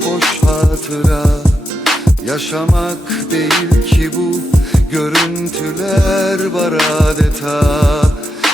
boş hatıra. Yaşamak değil ki bu Görüntüler var adeta.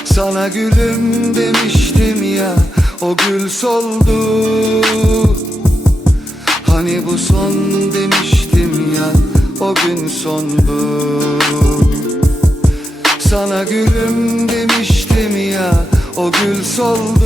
Sana gülüm demiştim ya O gül soldu. Hani bu son demiştim ya O gün sondu. Sana gülüm demiştim ya O gül soldu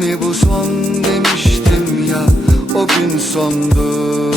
Hani bu son demiştim ya O gün sondu.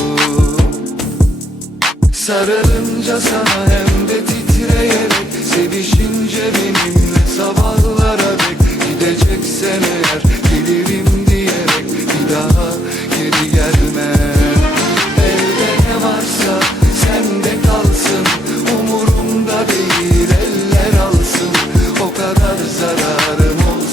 Sarılınca sana hem de titreyerek Sevişince benimle sabahlara dek Gideceksen eğer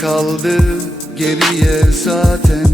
kaldı geriye zaten.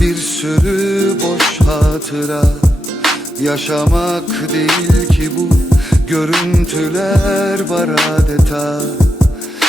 Bir sürü boş hatıra Yaşamak değil ki bu. Görüntüler var adeta.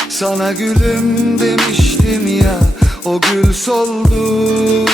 Sana gülüm demiştim ya o gül soldu.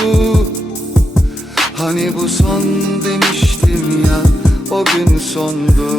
Hani bu son demiştim ya o gün sondu.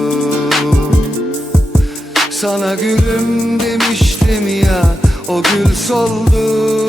Sana gülüm demiştim ya o gül soldu.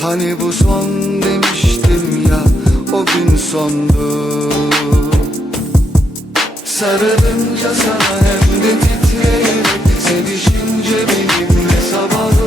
Hani bu son demiştim ya o gün sondu. Sarılınca sana hem de titreyerek Sevişince benimle sabahlara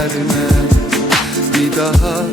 verme Bir daha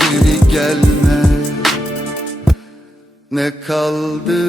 geri gelme. Ne kaldı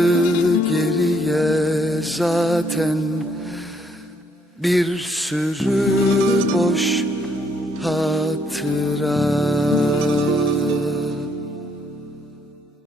geriye zaten? Bir sürü boş hatıra